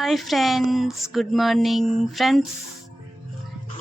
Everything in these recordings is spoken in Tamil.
Hi friends good morning friends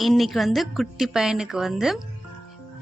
இன்றைக்கி வந்து குட்டி பையனுக்கு வந்து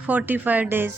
ஃபோர்ட்டி ஃபைவ் டேஸ்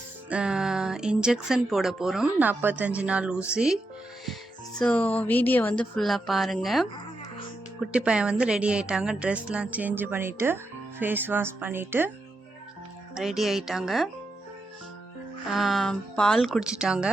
இன்ஜெக்ஷன் போட போகிறோம் நாற்பத்தஞ்சு நாள் ஊசி. ஸோ வீடியோ வந்து ஃபுல்லாக பாருங்கள் குட்டி பையன் வந்து ரெடி ஆகிட்டாங்க ட்ரெஸ்லாம் சேஞ்ச் பண்ணிவிட்டு ஃபேஸ் வாஷ் பண்ணிவிட்டு ரெடி ஆகிட்டாங்க பால் குடிச்சிட்டாங்க.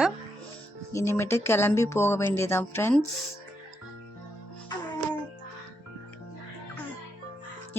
இனிமேட்டு கிளம்பி போக வேண்டியதான் ஃப்ரெண்ட்ஸ்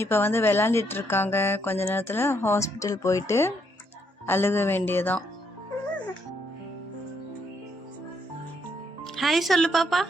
இப்போ வந்து விளாண்டுட்ருக்காங்க. கொஞ்ச நேரத்தில் ஹாஸ்பிட்டல் போயிட்டு அழுக வேண்டியதான் ஹாய் சொல்லு பாப்பா.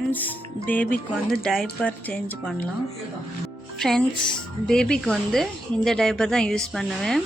ஃப்ரெண்ட்ஸ் பேபிக்கு வந்து டைப்பர் சேஞ்ச் பண்ணலாம். ஃப்ரெண்ட்ஸ் பேபிக்கு வந்து இந்த டைப்பர் தான் யூஸ் பண்ணுவேன்.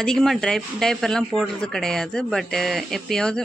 அதிகமாக ட்ரை டைப்பர்லாம் போடுறது கிடையாது பட்டு எப்பயாவது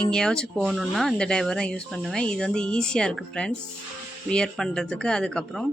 எங்கேயாச்சும் போகணுன்னா இந்த டைப்பர் தான் யூஸ் பண்ணுவேன். இது வந்து ஈஸியாக இருக்குது ஃப்ரெண்ட்ஸ் வியர் பண்ணுறதுக்கு அதுக்கப்புறம்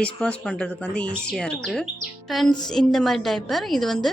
டிஸ்போஸ் பண்ணுறதுக்கு வந்து ஈஸியாக இருக்குது ஃப்ரெண்ட்ஸ் இந்த மாதிரி டைப்பர் இது வந்து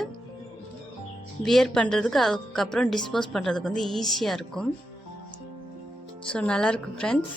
வியர் பண்ணுறதுக்கு அதுக்கப்புறம் டிஸ்போஸ் பண்ணுறதுக்கு வந்து ஈஸியாக இருக்கும். ஸோ நல்லாயிருக்கு ஃப்ரெண்ட்ஸ்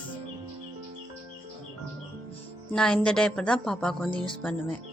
நான் இந்த டைப்பர் தான் பாப்பாவுக்கு வந்து யூஸ் பண்ணுவேன்.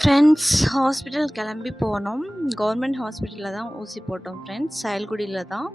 ஃப்ரெண்ட்ஸ் ஹாஸ்பிட்டல் கிளம்பி போனோம். கவர்மெண்ட் ஹாஸ்பிட்டலில் தான் ஊசி போட்டோம் ஃப்ரெண்ட்ஸ் சயல்குடியில் தான்.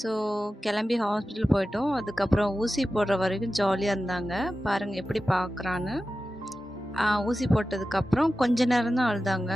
ஸோ கிளம்பி ஹாஸ்பிட்டல் போயிட்டோம். அதுக்கப்புறம் ஊசி போடுற வரைக்கும் ஜாலியாக இருந்தாங்க. பாருங்கள் எப்படி பார்க்குறான்னு ஊசி போட்டதுக்கப்புறம் கொஞ்ச நேரம் தான் அழுதாங்க.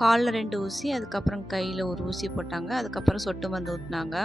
காலில் ரெண்டு ஊசி அதுக்கப்புறம் கையில் ஒரு ஊசி போட்டாங்க. அதுக்கப்புறம் சொட்டு மருந்து ஊற்றினாங்க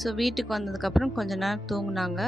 ஸோ வீட்டுக்கு வந்ததுக்கப்புறம் கொஞ்ச நேரம் தூங்கினாங்க.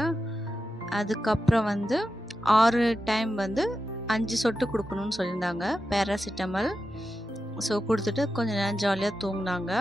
அதுக்கப்புறம் வந்து ஆறு டைம் வந்து அஞ்சு சொட்டு கொடுக்கணும்னு சொல்லியிருந்தாங்க. பேராசிட்டமல் ஸோ கொடுத்துட்டு கொஞ்சம் நேரம் ஜாலியாக தூங்கினாங்க.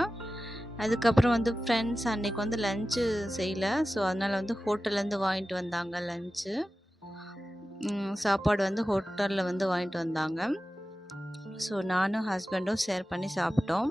அதுக்கப்புறம் வந்து ஃப்ரெண்ட்ஸ் அன்றைக்கி வந்து லஞ்சு செய்யலை. ஸோ அதனால் வந்து ஹோட்டல்லேருந்து வாங்கிட்டு வந்தாங்க லஞ்சு சாப்பாடு வந்து ஹோட்டலில் வந்து வாங்கிட்டு வந்தாங்க. ஸோ நானும் ஹஸ்பண்டும் ஷேர் பண்ணி சாப்பிட்டோம்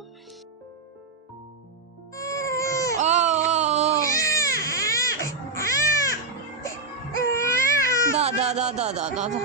Da da da da da da da.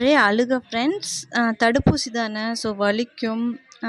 ஒரே அழுக ஃப்ரெண்ட்ஸ் தடுப்பூசி தானே ஸோ வலிக்கும்.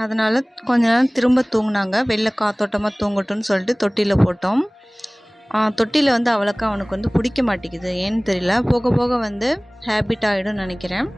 அதனால் கொஞ்ச நேரம் திரும்ப தூங்கினாங்க. வெளில காத்தோட்டமாக தூங்கட்டும்னு சொல்லிட்டு தொட்டியில் போட்டோம். தொட்டியில் வந்து அவ்வளோக்கா அவனுக்கு வந்து பிடிக்க மாட்டேங்குது. ஏன்னு தெரியல. போக போக வந்து ஹேபிட் ஆகிடும்னு நினைக்கிறேன்.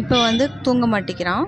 இப்போ வந்து தூங்க மாட்டேங்கிறான்.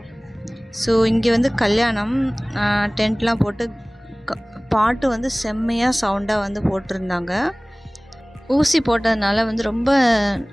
ஸோ இங்கே வந்து கல்யாணம் டென்ட்லாம் போட்டு பாட்டு வந்து செம்மையாக சவுண்டாக வந்து போட்டிருந்தாங்க. ஊசி போட்டதுனால வந்து ரொம்ப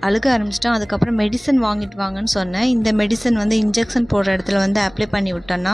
அழுக ஆரம்பிச்சிட்டோம். அதுக்கப்புறம் மெடிசன் வாங்கிட்டு வாங்கன்னு சொன்னேன். இந்த மெடிசன் வந்து இன்ஜெக்ஷன் போடுற இடத்துல வந்து அப்ளை பண்ணி விட்டோன்னா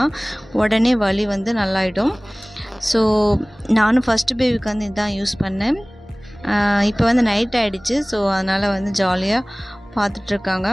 உடனே வலி வந்து நல்லாயிடும். ஸோ நானும் ஃபஸ்ட்டு பேபிக்கு வந்து இதுதான் யூஸ் பண்ணேன். இப்போ வந்து நைட் ஆகிடுச்சு ஸோ அதனால் வந்து ஜாலியாக பார்த்துட்ருக்காங்க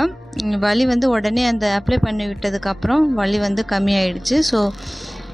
வலி வந்து உடனே அந்த அப்ளை பண்ணி விட்டதுக்கப்புறம் வலி வந்து கம்மியாயிடுச்சு. ஸோ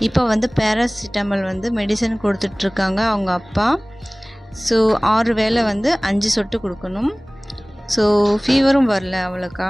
இப்போ வந்து பேராசிட்டமல் வந்து மெடிசன் கொடுத்துட்ருக்காங்க அவங்க அப்பா. ஸோ ஆறு வேளை வந்து அஞ்சு சொட்டு கொடுக்கணும். ஸோ ஃபீவரும் வரல அவ்வளோக்கா.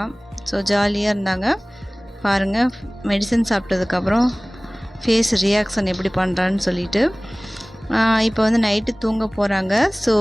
ஸோ ஜாலியாக இருந்தாங்க. பாருங்கள் மெடிசன் சாப்பிட்டதுக்கப்புறம் ஃபேஸ் ரியாக்ஷன் எப்படி பண்ணுறான்னு சொல்லிட்டு. இப்போ வந்து நைட்டு தூங்க போகிறாங்க ஸோ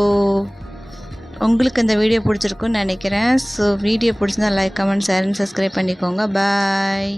உங்களுக்கு இந்த வீடியோ பிடிச்சிருக்குன்னு நினைக்கிறேன். ஸோ வீடியோ பிடிச்சிருந்தா like comment share and subscribe பண்ணிக்கோங்க. பாய்